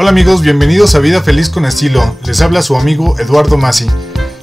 Hola amigos, bienvenidos a Vida Feliz con Estilo. Les habla su amigo Eduardo Masi.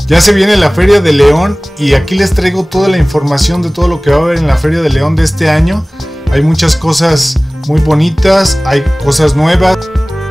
Ya se viene la Feria de León y aquí les traigo toda la información de todo lo que va a haber en la Feria de León de este año. Hay muchas cosas muy bonitas, hay cosas nuevas,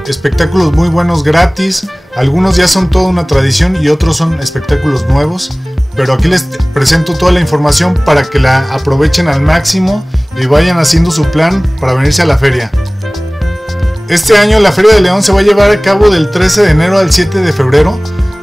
espectáculos muy buenos gratis. Algunos ya son toda una tradición y otros son espectáculos nuevos. Pero aquí les presento toda la información para que la aprovechen al máximo y vayan haciendo su plan para venirse a la feria. Este año la Feria de León se va a llevar a cabo del 13 de enero al 7 de febrero.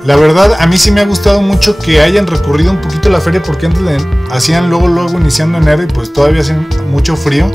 La verdad, a mí sí me ha gustado mucho que hayan recurrido un poquito la feria porque antes le hacían luego, luego iniciando enero y pues todavía hace mucho frío.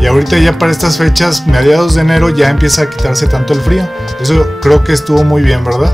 Y ahorita ya para estas fechas, mediados de enero, ya empieza a quitarse tanto el frío. Eso creo que estuvo muy bien, ¿verdad?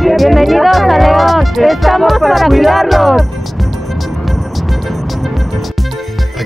Bienvenidos a León, estamos para cuidarlos.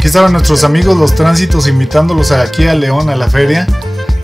Aquí estaban nuestros amigos los tránsitos invitándolos aquí a León a la feria,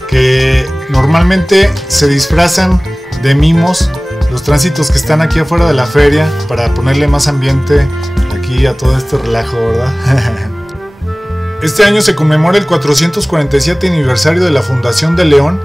que normalmente se disfrazan de mimos los tránsitos que están aquí afuera de la feria para ponerle más ambiente aquí a todo este relajo, ¿verdad? Este año se conmemora el 447 aniversario de la Fundación de León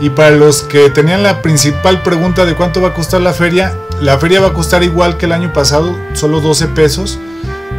y para los que tenían la principal pregunta de cuánto va a costar la feria, la feria va a costar igual que el año pasado, solo 12 pesos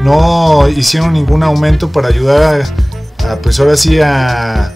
no hicieron ningún aumento para ayudar a, pues ahora sí a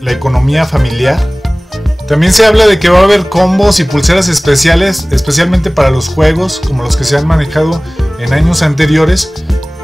la economía familiar. También se habla de que va a haber combos y pulseras especiales, especialmente para los juegos, como los que se han manejado en años anteriores,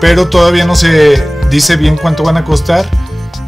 pero todavía no se dice bien cuánto van a costar,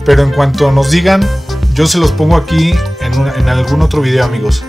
pero en cuanto nos digan, yo se los pongo aquí en, en algún otro video amigos.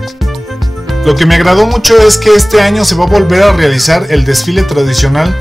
Lo que me agradó mucho es que este año se va a volver a realizar el desfile tradicional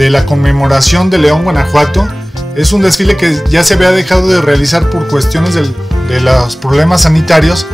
de la conmemoración de León, Guanajuato. Es un desfile que ya se había dejado de realizar por cuestiones de los problemas sanitarios,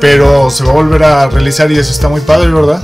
pero se va a volver a realizar y eso está muy padre, ¿verdad?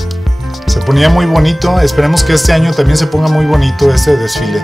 Se ponía muy bonito, esperemos que este año también se ponga muy bonito este desfile.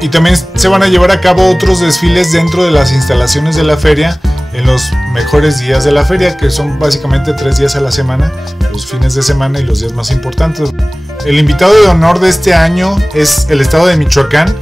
Y también se van a llevar a cabo otros desfiles dentro de las instalaciones de la feria en los mejores días de la feria, que son básicamente tres días a la semana, los fines de semana y los días más importantes. El invitado de honor de este año es el estado de Michoacán,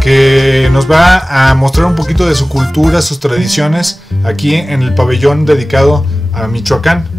que nos va a mostrar un poquito de su cultura, sus tradiciones, aquí en el pabellón dedicado a Michoacán.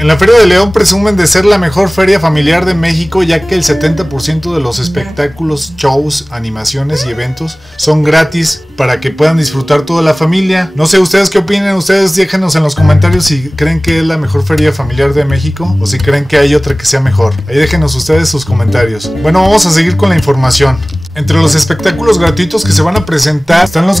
En la Feria de León presumen de ser la mejor feria familiar de México ya que el 70% de los espectáculos, shows, animaciones y eventos son gratis para que puedan disfrutar toda la familia. No sé ustedes qué opinan, ustedes déjenos en los comentarios si creen que es la mejor feria familiar de México o si creen que hay otra que sea mejor. Ahí déjenos ustedes sus comentarios. Bueno, vamos a seguir con la información. Entre los espectáculos gratuitos que se van a presentar están los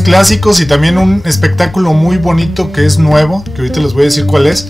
clásicos y también un espectáculo muy bonito que es nuevo, que ahorita les voy a decir cuál es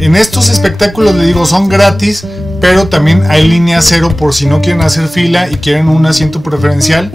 en estos espectáculos, le digo, son gratis, pero también hay línea cero por si no quieren hacer fila y quieren un asiento preferencial.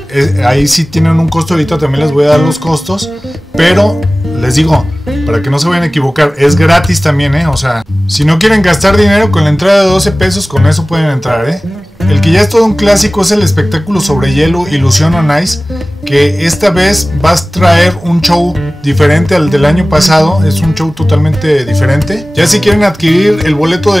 Eh, ahí sí tienen un costo, ahorita también les voy a dar los costos, pero les digo, para que no se vayan a equivocar, es gratis también, ¿eh? O sea, si no quieren gastar dinero con la entrada de 12 pesos, con eso pueden entrar, ¿eh? El que ya es todo un clásico es el espectáculo sobre hielo Ilusión on Ice, que esta vez va a traer un show diferente al del año pasado, es un show totalmente diferente. Ya si quieren adquirir el boleto de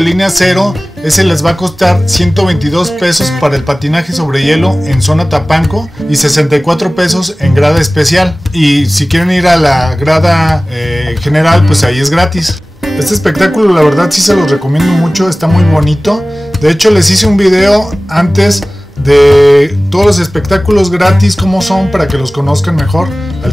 línea cero, ese les va a costar 122 pesos para el patinaje sobre hielo en zona Tapanco y 64 pesos en grada especial. Y si quieren ir a la grada eh, general, pues ahí es gratis. Este espectáculo la verdad sí se los recomiendo mucho, está muy bonito. De hecho les hice un video antes de todos los espectáculos gratis, cómo son para que los conozcan mejor. Al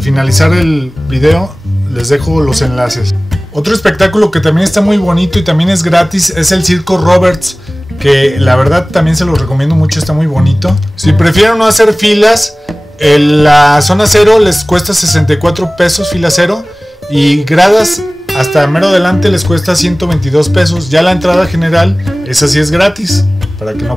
finalizar el video les dejo los enlaces. Otro espectáculo que también está muy bonito y también es gratis es el Circo Roberts, que la verdad también se los recomiendo mucho, está muy bonito. Si prefieren no hacer filas, en la zona cero les cuesta 64 pesos fila cero y gradas hasta mero adelante les cuesta 122 pesos. Ya la entrada general, esa sí es gratis, para que no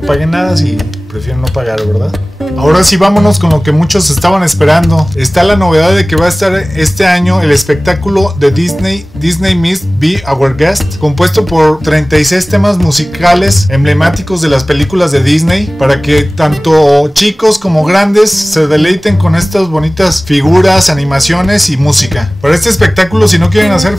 paguen nada si prefieren no pagar, ¿verdad? Ahora sí, vámonos con lo que muchos estaban esperando. Está la novedad de que va a estar este año el espectáculo de Disney, Disney Mist Be Our Guest, compuesto por 36 temas musicales emblemáticos de las películas de Disney, para que tanto chicos como grandes se deleiten con estas bonitas figuras, animaciones y música. Para este espectáculo, si no quieren hacer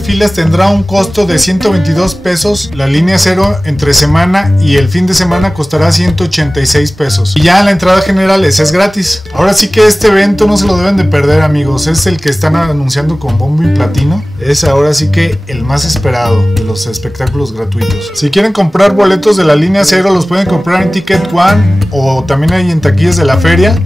filas, tendrá un costo de 122 pesos. La línea cero entre semana y el fin de semana costará 186 pesos. Y ya la entrada general es gratis. Ahora sí que este evento no se lo deben de perder amigos, es el que están anunciando con bombo y platino. Es ahora sí que el más esperado de los espectáculos gratuitos. Si quieren comprar boletos de la línea cero los pueden comprar en Ticket One o también en taquillas de la feria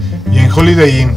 y en Holiday Inn.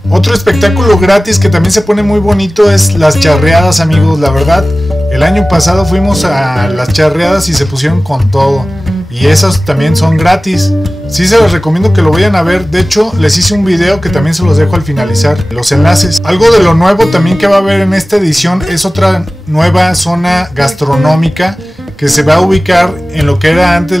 Otro espectáculo gratis que también se pone muy bonito es las charreadas amigos, la verdad. El año pasado fuimos a las charreadas y se pusieron con todo. Y esas también son gratis. Sí se los recomiendo que lo vayan a ver. De hecho, les hice un video que también se los dejo al finalizar. Los enlaces. Algo de lo nuevo también que va a haber en esta edición es otra nueva zona gastronómica que se va a ubicar en lo que era antes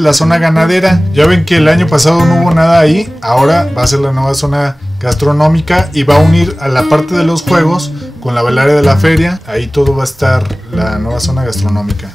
la zona ganadera. Ya ven que el año pasado no hubo nada ahí. Ahora va a ser la nueva zona gastronómica y va a unir a la parte de los juegos con la velaria de la feria. Ahí todo va a estar la nueva zona gastronómica.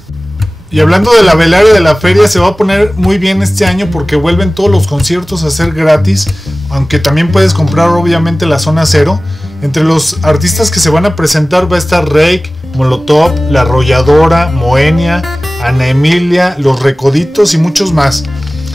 Y hablando de la velaria de la feria, se va a poner muy bien este año porque vuelven todos los conciertos a ser gratis, aunque también puedes comprar obviamente la zona cero. Entre los artistas que se van a presentar va a estar Rake, Molotov, La Arrolladora, Moenia, Ana Emilia, Los Recoditos y muchos más.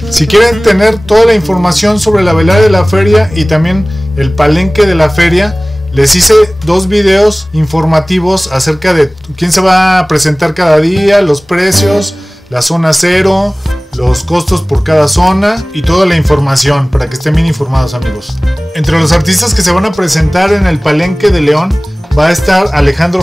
Si quieren tener toda la información sobre la velaria de la feria y también el palenque de la feria, les hice dos videos informativos acerca de quién se va a presentar cada día, los precios, la zona cero, los costos por cada zona y toda la información para que estén bien informados amigos. Entre los artistas que se van a presentar en el Palenque de León va a estar Alejandro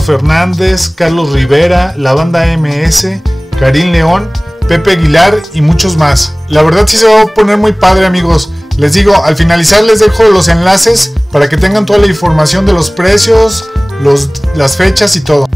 Fernández, Carlos Rivera, la banda MS, Karim León, Pepe Aguilar y muchos más. La verdad sí se va a poner muy padre amigos. Les digo, al finalizar les dejo los enlaces para que tengan toda la información de los precios, los, las fechas y todo.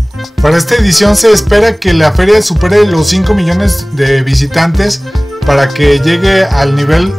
Para esta edición se espera que la feria supere los 5 millones de visitantes para que llegue al nivel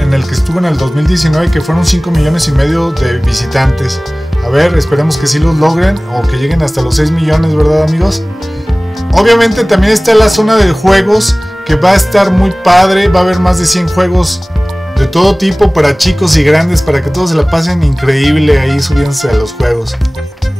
en el que estuvo en el 2019 que fueron 5 millones y medio de visitantes. A ver, esperemos que sí los logren o que lleguen hasta los 6 millones, ¿verdad amigos? Obviamente también está la zona de juegos que va a estar muy padre, va a haber más de 100 juegos de todo tipo para chicos y grandes para que todos se la pasen increíble ahí subiéndose a los juegos.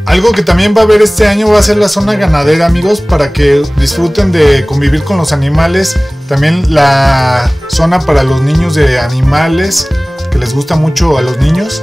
Algo que también va a haber este año va a ser la zona ganadera amigos para que disfruten de convivir con los animales. También la zona para los niños de animales que les gusta mucho a los niños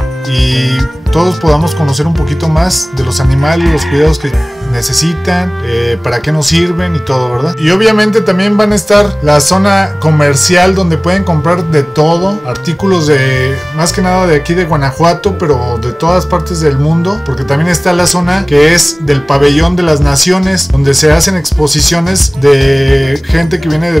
y todos podamos conocer un poquito más de los animales, los cuidados que necesitan, eh, para qué nos sirven y todo, ¿verdad? Y obviamente también van a estar la zona comercial donde pueden comprar de todo, artículos de más que nada de aquí de Guanajuato, pero de todas partes del mundo, porque también está la zona que es del pabellón de las naciones, donde se hacen exposiciones de gente que viene de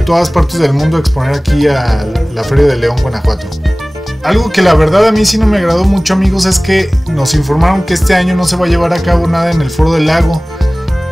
todas partes del mundo a exponer aquí a la Feria de León, Guanajuato. Algo que la verdad a mí sí no me agradó mucho amigos es que nos informaron que este año no se va a llevar a cabo nada en el Foro del Lago.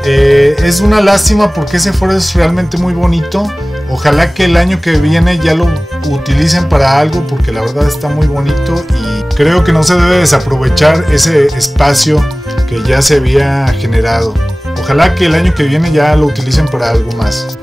Eh, es una lástima porque ese foro es realmente muy bonito. Ojalá que el año que viene ya lo utilicen para algo porque la verdad está muy bonito y creo que no se debe desaprovechar ese espacio que ya se había generado. Ojalá que el año que viene ya lo utilicen para algo más.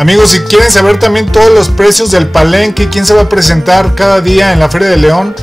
Amigos, si quieren saber también todos los precios del palenque, quién se va a presentar cada día en la Feria de León,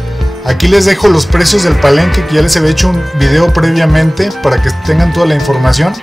aquí les dejo los precios del palenque que ya les había hecho un video previamente para que tengan toda la información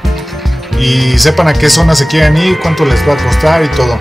y sepan a qué zona se quieren ir, cuánto les va a costar y todo.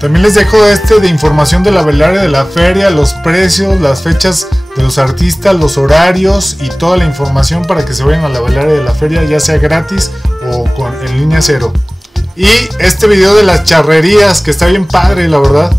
También les dejo este de información de la velaria de la feria, los precios, las fechas de los artistas, los horarios y toda la información para que se vayan a la velaria de la feria, ya sea gratis o con, en línea cero. Y este video de las charrerías, que está bien padre, la verdad.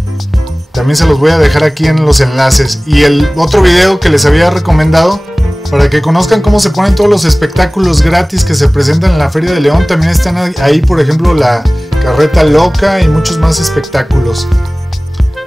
También se los voy a dejar aquí en los enlaces. Y el otro video que les había recomendado, para que conozcan cómo se ponen todos los espectáculos gratis que se presentan en la Feria de León. También están ahí, por ejemplo, la carreta loca y muchos más espectáculos.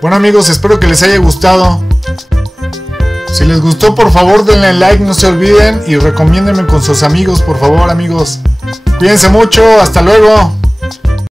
Bueno amigos, espero que les haya gustado. Si les gustó, por favor denle like, no se olviden y recomiéndenme con sus amigos, por favor amigos. Cuídense mucho, hasta luego.